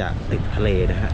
จะติดทะเลนะฮะ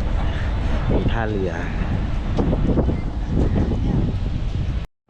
มีท่าเรือ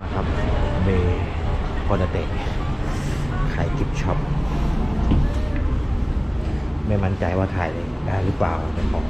นะครับเบพอดเตะขายกิฟช็อปไม่มั่นใจว่าถ่ายได้หรือเปล่าแต่ขอ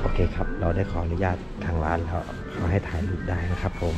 โอเคครับ เราได้ขออนุญาตทางร้านแล้วเขาให้ถ่ายรูปได้นะครับ ผม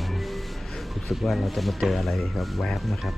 รู้สึกว่าเราจะมาเจออะไรแบบแวบนะครับ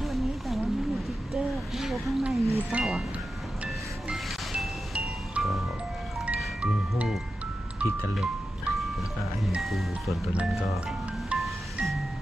ดูอันนี้แต่ว่าไม่มีติ๊กเกอร์ไม่รู้ข้างในมีเปล่าอะ ลุงฮูกที่กระเล็กแล้วก็ไอ้หนึ่งคูส่วนตัวนั้นก็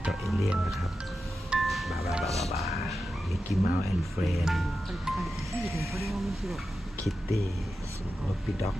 ตัวเอเลี่ยนนะครับบาบาบาบาบามิกกี้เมาส์แอนด์เฟรนคิตตี้โอปิด็อก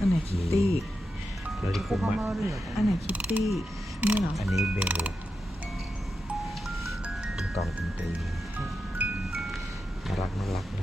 อันไหนคิตตี้ลอริคุมะอันไหนคิตตี้นี่เหรอ อันนี้เบลเป็นกล่องตึงๆน่ารักน่ารักน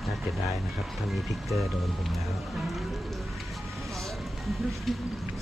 นี่น่าจะได้นะครับ ถ้ามีทิกเกอร์โดนผมแล้ว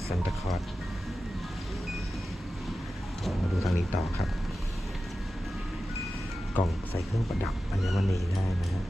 ซันตาคอร์ดมาดูทางนี้ต่อครับ กล่องใส่เครื่องประดับอัญมณีได้นะฮะ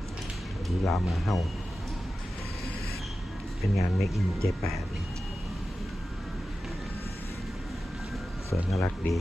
หรือลามาเฮาเป็นงาน Make in Japan สวยน่ารักดี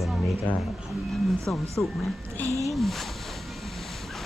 ส่วนอันนี้ก็มันสมสุขไหมเอง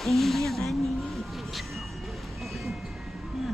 เองเขาอยากได้อันนี้เนี่ย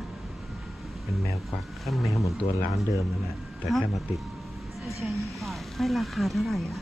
เป็นแมวควักถ้าแมวเหมือนตัวร้านเดิมนั่นแหละแต่แค่มาติดให้ราคาเท่าไหร่อะ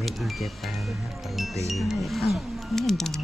Make in Japan นะฮะการันตีใช่อ้าวไม่เห็นดาว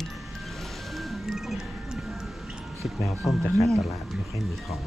รู้สึกแมวส้มจะขาดตลาดไม่ค่อยมีของ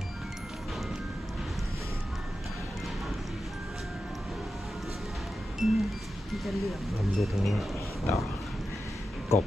จะเหลืองเรามาดูตรงนี้ต่อกบ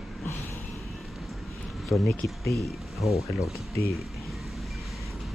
ส่วนนี้คิตตี้โอ้ฮัลโหลคิตตี้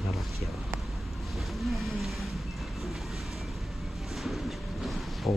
น่ารักเชียว โอ้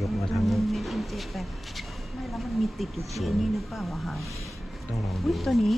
ยกมาทั้งมันมีเป็นเจแปนไม่แล้วมันมีติดอยู่ที่นี่หรือเปล่าวะคะต้องลองอุ้ดูยตัวนี้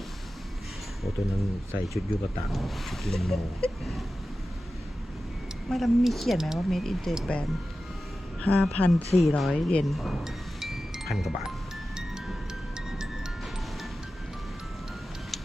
โอ้ตัวนั้นใส่ชุดยูกะตะชุดยูโนไม่แล้วมันมีเขียนไหมว่า made in Japan ห้าพันสี่ร้อยเยนพันกว่าบาท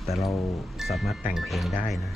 แต่เราสามารถแต่งเพลงได้นะ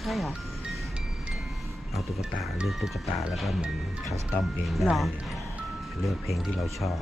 ใช่เหรอ เอาตุ๊กตาเลือกตุ๊กตาแล้วก็เหมือนคัสตอมเองหรได้อ เลือกเพลงที่เราชอบ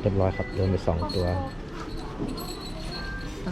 เรียบร้อยครับเดินไปสองตัว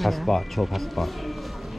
พาสปอร์ตโชว์พาสปอร์ต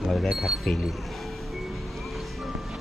เราจะได้แท็กฟรี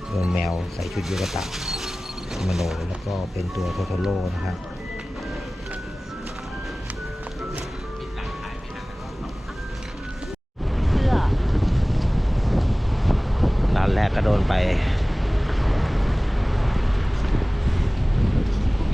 โดนแมวใส่ชุดยูกะตะ มโนแล้วก็เป็นตัวโทโทโร่นะครับร้านแรกก็โดนไป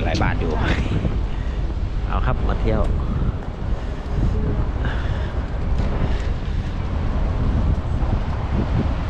หลายบาทอยู่ เอาครับมาเที่ยว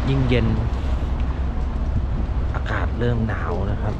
ยิ่งเย็น อากาศเริ่มหนาวนะครับ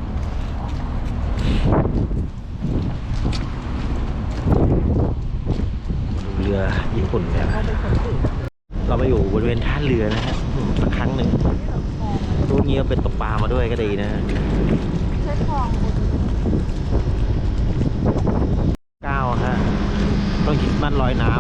ดูเรือญี่ปุ่นเนี่ยเขาเป็นคนถือเรามาอยู่บริเวณท่าเรือนะฮะสักครั้งหนึ่งรู้งี้เอาเป็นตกปลามาด้วยก็ดีนะเก้าฮะต้องคิดมันลอยน้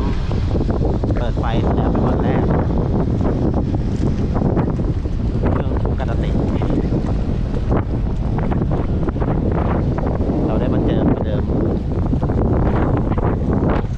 ำเปิดไฟแล้วเป็นวันแรกเครื่องทุกกระติเราได้มาเจอประเดิม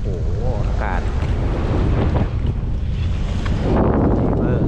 โอ้โห อากาศเออ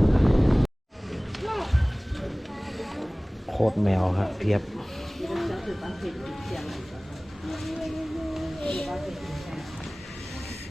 โคตรแมวครับ เพียบ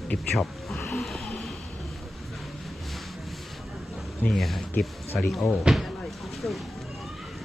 กิฟช็อป นี่ไงฮะกิฟซาริโอ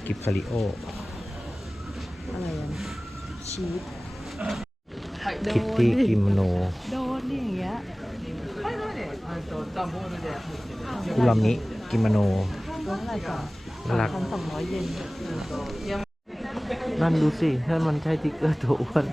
กิฟซาริโอ อะไรอะชีสคิตตี้กิโมโน โดนดิอย่างเงี้ยคุรามิกิโมโนมตัวเท่าไหร่ก่อนน่ารักพันสองร้อยเยน นั่นดูสินั่นมันใช่ติ๊กเกอร์ตัวอ้วน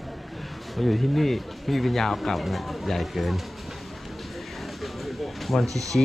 มาอยู่ที่นี่มีเป็นยาวกลับนะใหญ่เกินมอนชิชิ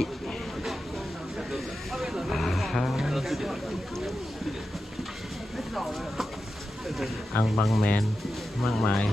อังบังแมนมากมาย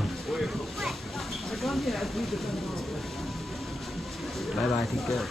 บายบายทิกเกอร์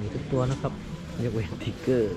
มีทุกตัวนะครับ ยกเว้นทิกเกอร์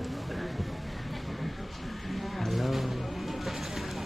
ฮัลโหล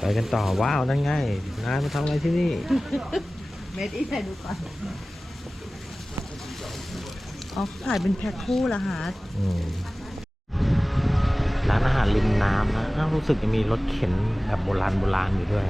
ไปกันต่อว้าวนั่นไงนายมาทำอะไรที่นี่ เมดอีใครดูก่อนอ๋อขายเป็นแพ็คคู่ละฮะอืมร้านอาหารริมน้ำนะอ้าวรู้สึกจะมีรถเข็นแบบโบราณโบราณอยู่ด้วย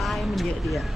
ป้ายมันเยอะดีอะ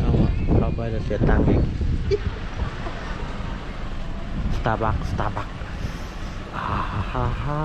เอาอะเราไปจะเสียตังค์อีกส ตาร์บัคสตาร์บัคอ่าฮ่าฮ่า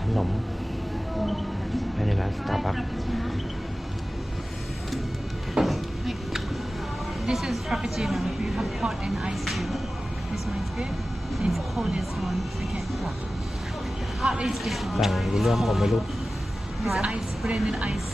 ขนมภายในร้านสตาร์บัค This is Frappuccino. You have hot and ice too. This one is good. It's coldest one. Okay. Hot is this สั่ง one. รู้เรื่องผมไม่รู้ This ice, blended ice.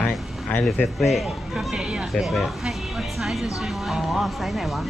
ไอไอหรือเฟสเฟ่ Frappe, yeah. Frappe. Hi, what size is you อ๋อ want? ไซส์ไหนวะ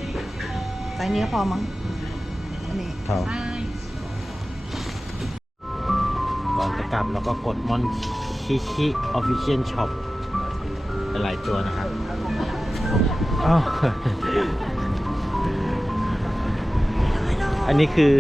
ไซส์นี้ก็พอมั้งอันนี้เท่า Hi. ก่อนจะกลับเราก็กดมอนชิชิออฟฟิเชียลช็อปหลายตัวนะครับอ้าวอันนี้คือ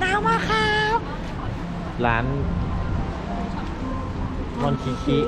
หนาวมากครับ ร้าน มอนชิชิ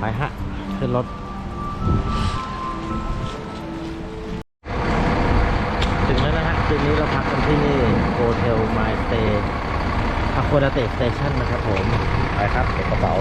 ไปฮะ ขึ้นรถ ถึงแล้วนะฮะคืนนี้เราพักกันที่นี่โฮเทลไมสเตย์อะโคดาเตสเตชันนะครับผม ไปครับเก็บกระเป๋า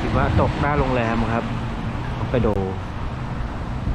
คิดว่าตกหน้าโรงแรมครับ ไปดู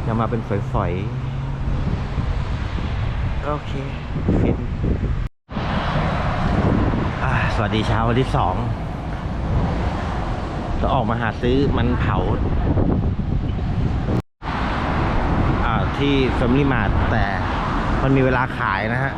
ยังมาเป็นฝอยๆ โอเคฟินสวัสดีเช้าวันที่สองจะออกมาหาซื้อมันเผาที่ Family Mart แต่มันมีเวลาขายนะฮะ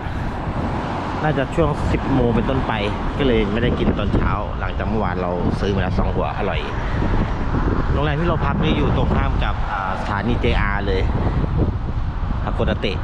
น่าจะช่วง 10 โมงเป็นต้นไป ก็เลยไม่ได้กินตอนเช้า หลังจากเมื่อวานเราซื้อมาแล้วสองหัวอร่อย โรงแรมที่เราพักนี่อยู่ตรงข้ามกับสถานี JR เลยฮากโกดาเตะ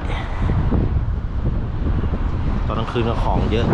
คืนก็ของเยอะ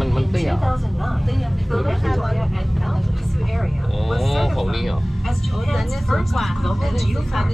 มันมันมันเตี้ย โอ้ของนี่เหรอ As Japan's first global geopark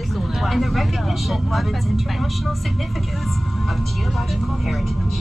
and the recognition of its international significance of geological heritage.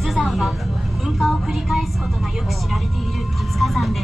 スザンは噴火を繰り返すことがよく知られている活火山で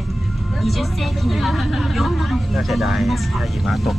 20世紀には4度の น่า 噴 เสี 火 ย が ดา あ ย りました ถ้าหิมะตก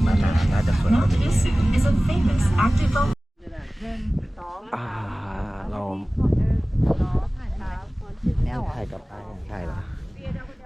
ถ่ายกับไอ้ถ่ายเหรอ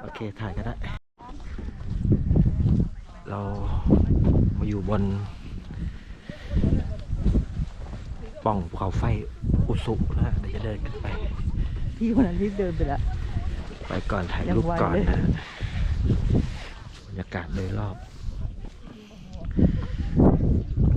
โอเคถ่ายก็ได้ เรามาอยู่บนปล่องภูเขาไฟอุสุนะฮะเดี๋ยวจะเดินขึ้นไป พี่คนนั้นรีบเดินไปแล้วไปก่อนถ่ายยังรูปไวก่อนเลยนะบรรยากาศโดยรอบ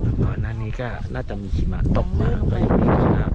แล้วก่อนหน้านี้ก็น่าจะมีหิมะตกมาก็ยังมีขนาดนัก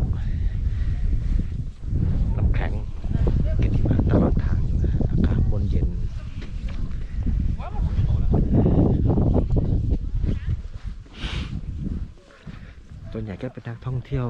องเที่ยว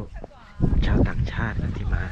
ชาวต่างชาติที่มา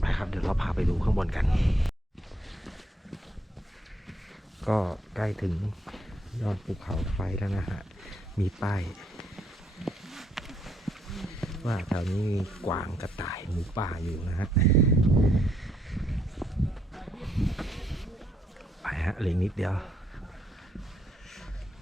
ไปครับเดี๋ยวเราพาไปดูข้างบนกัน ก็ใกล้ถึงยอดภูเขาไฟแล้วนะฮะ มีป้าย ว่าแถวนี้มีกวางกระต่ายหมูป่าอยู่นะฮะ ไปฮะเหลืออกนิดเดียว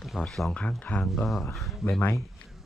ตลอดสองข้างทางก็ใบไม้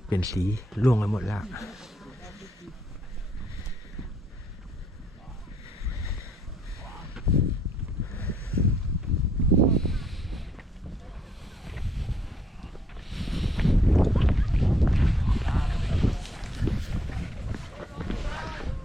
เป็นสีร่วงไปหมดแล้ว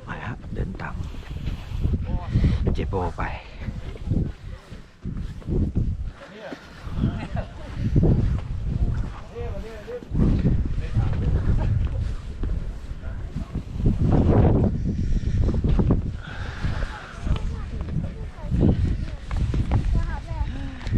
ไปฮะเดินตามเจโบไป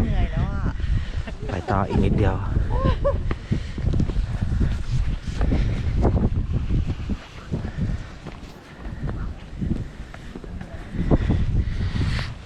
เหนื่อยแล้วอะ ไปต่ออีกนิดเดียว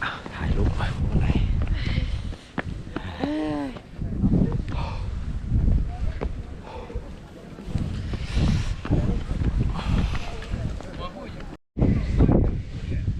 อ้าวถ่ายรูปไว้ข้างใน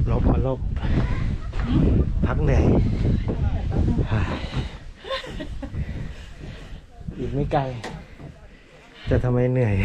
ลบมาลบ พักเหนื่อย อีก ไม่ไกล จะทำไมเหนื่อย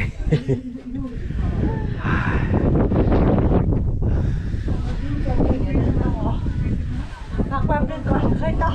พักแป๊บนึงก่อนค่อยต่อ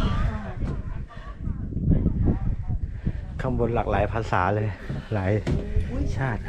ข้างบนหลากหลายภาษาเลย หลายชาติ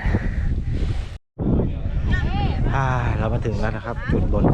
อ่าเรามาถึงแล้วนะครับ จุดบน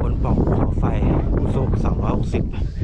บนปล่องภูเขาไฟอุโซก260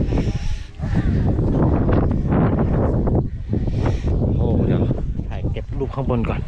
โอ้เดี๋ยวถ่ายเก็บรูป ข้างบนก่อน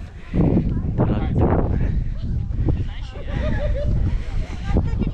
เดี๋ยวเราจะ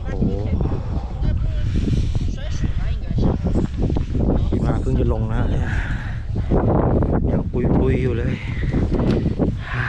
โอ้หิมาเพิ่งจะลงนะเนี่ยยังปุยปุยๆอยู่เลยฮ่า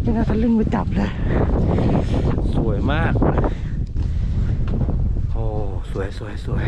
ไม่น่าทะลึ่งไปจับเลย สวยมาก โอ้ สวยสวยสวย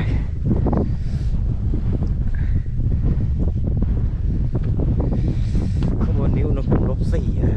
ข้างบนนิ้วอุณหภูมิลบสี่อะ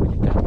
บรรยากาศ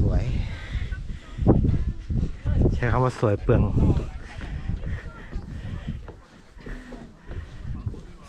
สวย ใช้คำว่าสวยเปลือง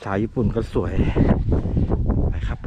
สาวญี่ปุ่นก็สวย ไปครับ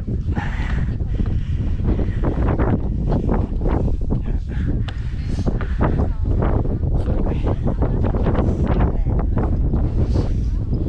สวยไหม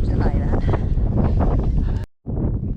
จะไหลแล้ว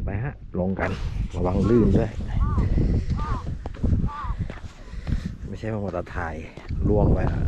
ไปฮะ ลงกัน ระวังลื่นด้วย ไม่ใช่ว่ามัวแต่ถ่ายล่วงไปอะ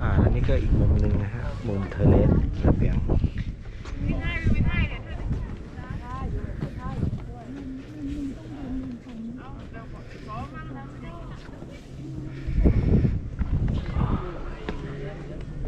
อ่าแล้วนี่ก็อีกมุมหนึ่งนะฮะ มุมเทอร์เลสระเบียง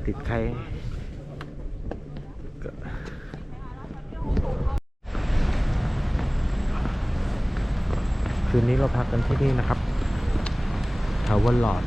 ติดใครก็คืนนี้เราพักกันที่นี่นะครับ ทาวเวอร์ลอด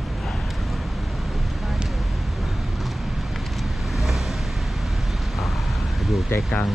อยู่ใจกลาง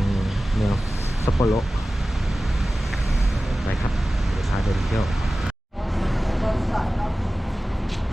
เมืองซัปโปโรไปครับเดี๋ยวพาเดินเที่ยว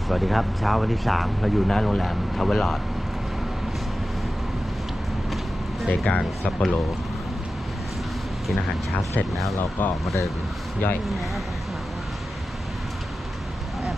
สวัสดีครับ เช้าวันที่สามเราอยู่หน้าโรงแรมทาวเวอร์ลอดใจกลางซัปโปโรกินอาหารเช้าเสร็จแล้วเราก็มาเดินย่อย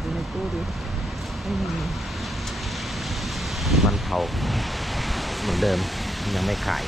ดูในตู้ดิมันเผาเหมือนเดิมยังไม่ขาย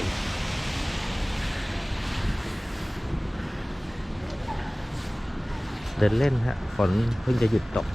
เดินเล่นฮะ ฝนเพิ่งจะหยุดตก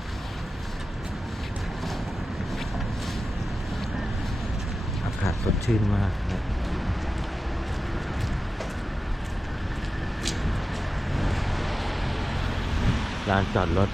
อากาศสดชื่นมากนะร้านจอดรถ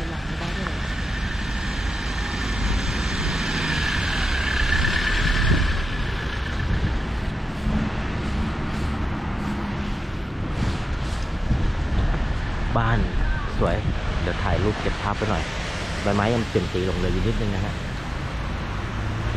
ถอยหลังไม่ได้ด้วยบ้านสวย เดี๋ยวถ่ายรูปเก็บภาพไปหน่อย ใบไม้ยังเปลี่ยนสีลงเลยนิดนึงนะฮะโอเค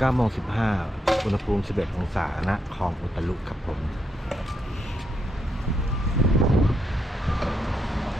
9โมง15 อุณหภูมิ 11 องศาณคลองอุตลุครับผม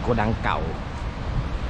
โก ดังเก่า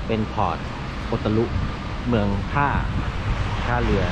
เป็นพอร์ตโอตลุ เมืองท่าท่าเรือ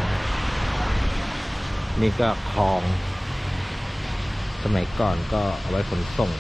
นี่ก็คลอง สมัยก่อนก็เอาไว้ขนส่ง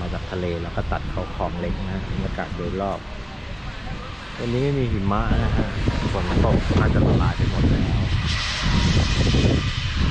มาจากทะเลแล้วก็ตัดเข้าคลองเล็กนะบรรยากาศโดยรอบ วันนี้ไม่มีหิมะนะฮะฝนตกน่าจะละลายไปหมดแล้ว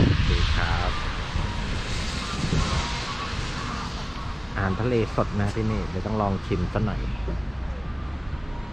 โอเคครับ อาหารทะเลสดนะที่นี่เดี๋ยวต้องลองชิมสักหน่อย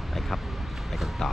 ไปครับ ไปกันต่อ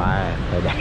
ไปไปได้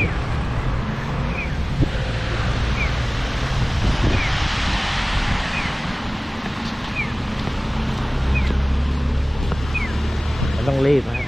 มันต้องรีบนะ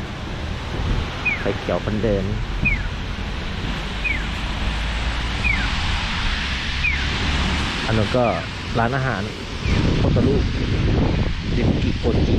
ไปเกี่ยวคนเดินอันนั้นก็ร้านอาหาร โคตรลูกดิมกิโกจิ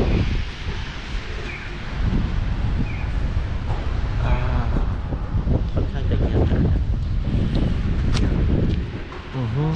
อ่าค่อนข้างจะเงียบนะอือฮึ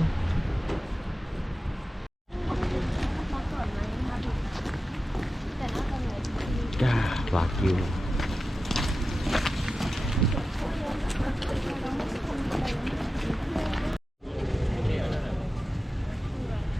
จ้าวากิว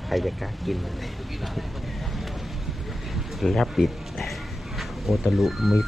ใครจะ กินแลบปิด โอตาลุมิฟ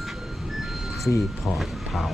ฟี่พอร์ตเผา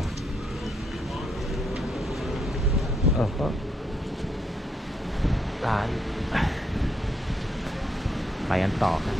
เออก็ร้านไปกันต่อครับ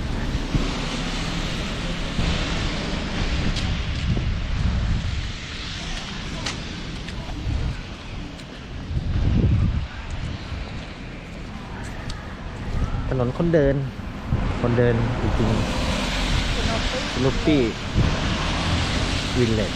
นนคนเดิน คนเดินจริงๆลูปปี้วินเลจ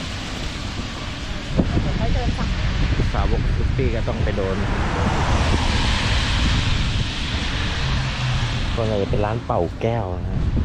สาวกลูปปี้ก็ต้องไปโดนก็เลยเป็นร้านเป่าแก้วนะ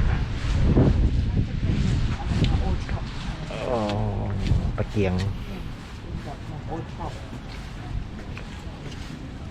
ฮะอ๋อตะเกียง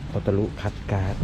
โอตารุคัดการ์ด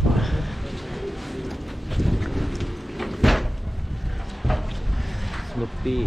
สลูปปี้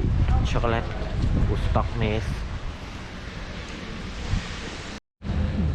ช็อกโกแลตบูสต็อกเนส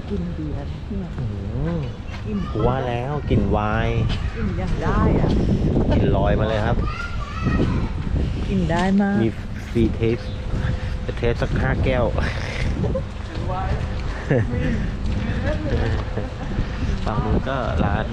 กินเบียร์เนี่ยกินว่าแล้วกลิ่นไวน์กินอย่างได้อะกลิ่นลอยมาเลยครับ กินได้มาก มีฟรีเทสจะเทสสักห้าแก้วฝั่งนู้นก็ร้าน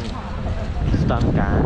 สตอมการ์ด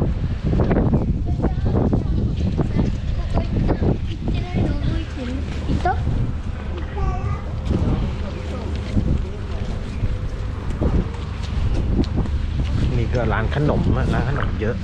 นี่ ก็ร้านขนมร้านขนมเยอะ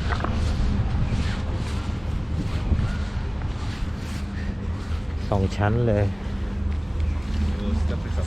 สองชั้นเลย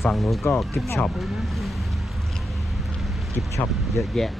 ฝั่งนู้นก็กิฟช็อปกิฟช็อปเยอะแยะ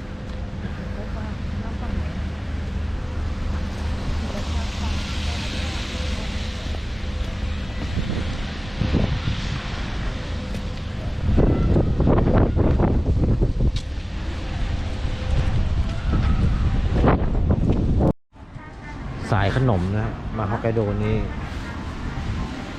สาย ขนมนะมาฮอกไกโดนี่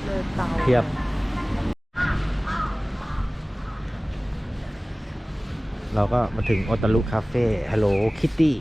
เลยเตาเพียบเราก็มาถึงโอตารุคาเฟ่ฮัลโหลคิตตี้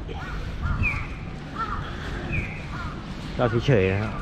เราเฉยๆนะครับ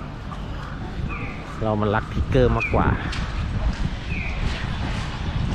เรามันรักพิกเกอร์มากกว่า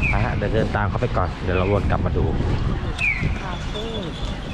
ไปฮะเดี๋ยวเดินตามเขาไปก่อน เดี๋ยวเราวนกลับมาดูคาเฟ่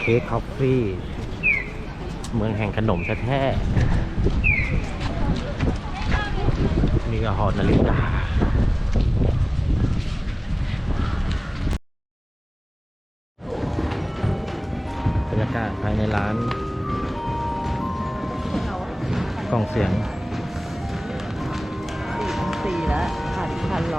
เค้กคอฟฟี่ เมืองแห่งขนมแท้ๆนี่ก็หอนาฬิกา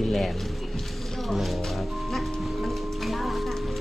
คิตตี้แลนด์โลครับ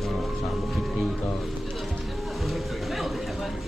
ก็สาวคิตตี้ก็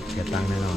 เสียตังค์แน่นอน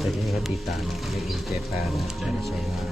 แต่ที่นี่เขาตีตามในอินเจแปนไม่ได้ใช้ว่า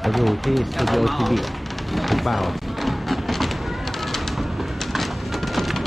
เราอยู่ที่สตูดิโอทีบีหรือ เปล่า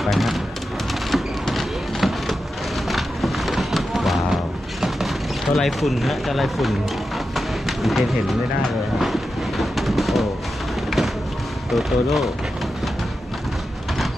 ไปฮะ ว้าวเจ้าไรฝุ่นฮะเจ้าไรฝุ่นเห็นเห็นไม่ได้เลยฮะโอ้โตโตโร่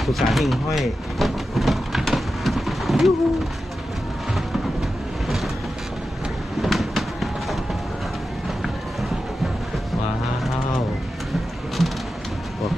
สุสานหิ่งห้อยยู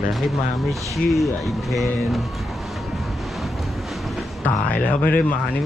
แล้วให้มาไม่เชื่ออินเทน ตายแล้วไม่ได้มานี่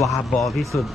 วาบอที่สุด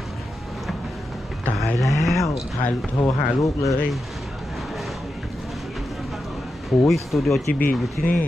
ตายแล้วถ่ายโทรหาลูกเลยหูยสตูดิโอจีบีอยู่ที่นี่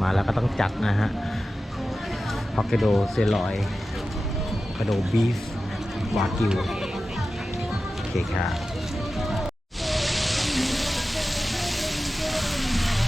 มาแล้วก็ต้องจัดนะฮะฮอกไกโดเซลอย กระโดบีฟวากิวโอเคค่ะ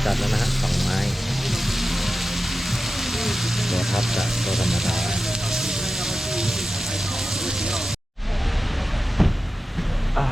จัดแล้วนะฮะสองไม้ตัวท็อปกับตัวธรรมดาอ่า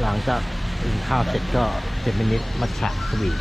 หลังจากกินข้าวเสร็จก็เจ็ดมินิดมัทฉะสวีท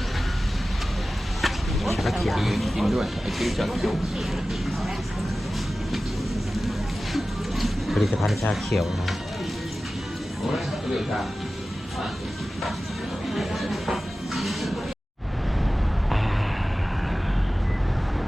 ชาเขียวกินด้วยไอซื้อจากจุ๊บ ผลิตภัณฑ์ชาเขียวนะ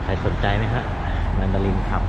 ใครสนใจไหมฮะแมนดารินครับ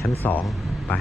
ชั้นสองไป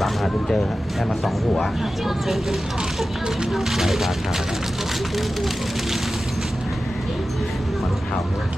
บางหา จนเจอฮะได้มาสองหัวหลายราคาแล้วมันเผาด้วย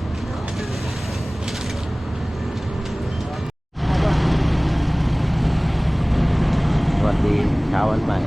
สวัสดีเช้าวันใหม่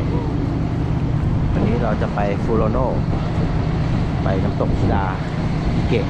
วันนี้เราจะไปฟูโรโนไปน้ำตกสุดาเกะ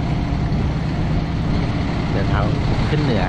เดินทางขึ้นเหนือ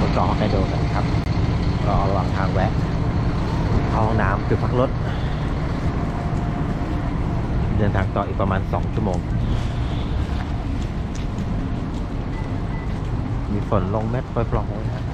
บนเกาะฮอไกโดกันครับก็ระหว่างทางแวะ เข้าห้องน้ำจุดพักรถ เดินทางต่ออีกประมาณ 2 ชั่วโมง มีฝนลงเม็ดปล่อยๆนะ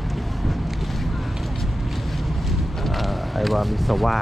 เอ่อไอวามิสว่า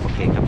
โอเคครับ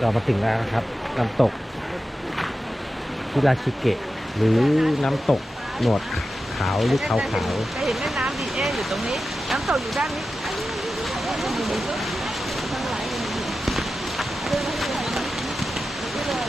เรามาถึงแล้วนะครับ น้ำตกชิราชิเกะ หรือน้ำตกหนวด ขาวหรือขาวขาวจะเห็นแม่น้ำดีเออยู่ตรงนี้ น้ำตกอยู่ด้านนี้ๆ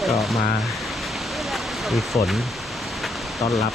ก็มา มีฝนต้อนรับ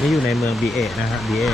นี่อยู่ในเมืองบีเอนะฮะบีเอ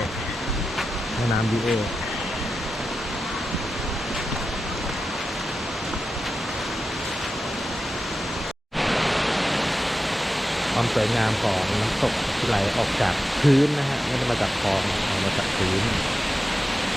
แม่น้ำบีเอ ความสวยงามของน้ำตกที่ไหลออกจากพื้นนะฮะไม่ได้มาจากคลองเอามาจากพื้น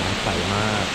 น้ำใสมาก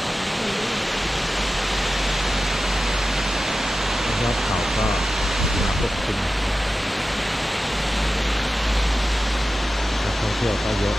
ยอดเขาก็น้ำตกขึ้นก็เยอะ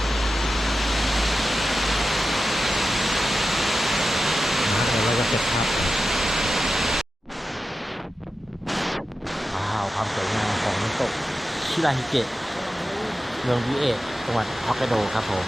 นะเดี๋ยวเราจะเก็บภาพกันว้าวความสวยงามของน้ำตก ชิราฮิเกะเมืองวิเอะจังหวัดฮอกไกโดครับผม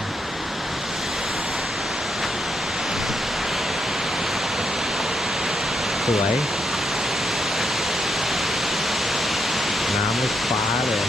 สวย น้ำไม่ฟ้าเลย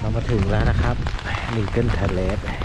เรามาถึงแล้วนะครับ ลิง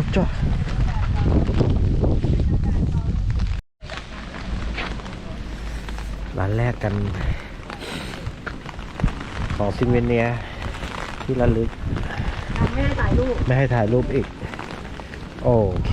อุ๊ยจ้าร้านแรกกันของซิงเวเนียที่ระลึก ไม่ให้ถ่ายรูป ไม่ให้ถ่ายรูปอีก โอเค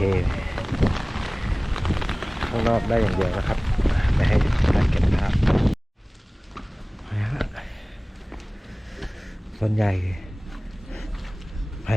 ข้างนอกได้อย่างเดียวนะครับ ไม่ให้ถ่ายเก็บภาพนะฮะส่วนใหญ่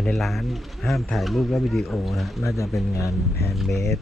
ายในร้านห้ามถ่ายรูปและวิดีโอนะน่าจะเป็นงานแฮนด์เมด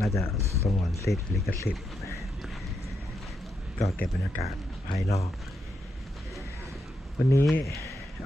น่าจะสงวนสิทธิ์ลิขสิทธิ์ ก็เก็บบรรยากาศภายนอก วันนี้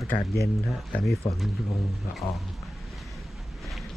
อากาศเย็นฮะแต่มีฝนลงละออง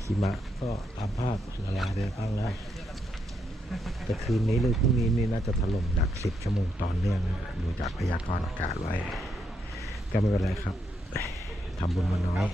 หิมะก็ตามภาพละลายไปบ้างแล้วแต่คืนนี้หรือพรุ่งนี้นี่น่าจะถล่มหนักสิบชั่วโมงต่อเนื่องดูจากพยากรณ์อากาศไว้ ก็ไม่เป็นไรครับทำบุญมาน้อย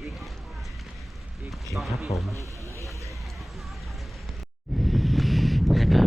โอเคครับผมบรรยากาศ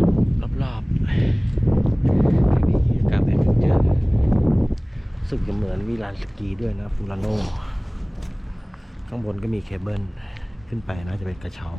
รอบๆมีกิจกรรมแอดเวนเจอร์รู้สึกจะเหมือนมีลานสกีด้วยนะฟูลาโนข้างบนก็มีเคเบิลขึ้นไปน่าจะเป็นกระเช้า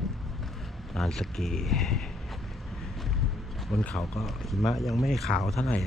ลานสกีบนเขาก็หิมะยังไม่ขาวเท่าไหร่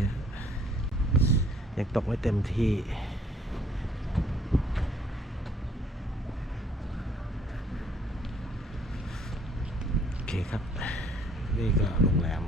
ยังตกไม่เต็มที่ โอเคครับ นี่ก็โรงแรม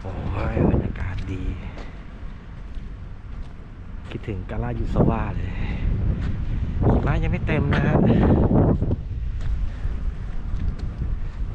โอ้ยบรรยากาศดี คิดถึงกาลายูซาว่าเลยหิมะยังไม่เต็มนะฮะ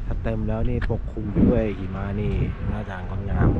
ถ้าเต็มแล้วนี่ปกคลุมด้วยหิมะนี่น่าจะงดงาม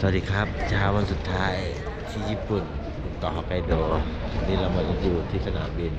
สวัสดีครับเช้าวันสุดท้ายที่ญี่ปุ่น ต่อฮอกไกโดวันนี้เรามาอยู่ที่สนามบิน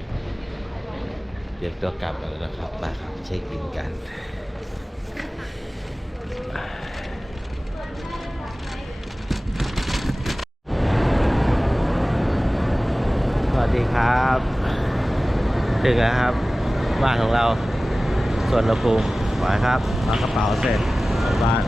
เตรียมตัวกลับกันแล้วนะครับมาครับเช็คอินกันสวัสดีครับ ถึงแล้วครับ บ้านของเราส่วนระภูมิไปครับเอากระเป๋าเสร็จไปบ้าน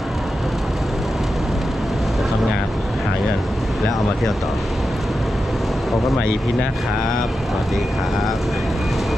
ทำงานหาเงินแล้วเอามาเที่ยวต่อ พบกันใหม่ EP หน้าครับ สวัสดีครับ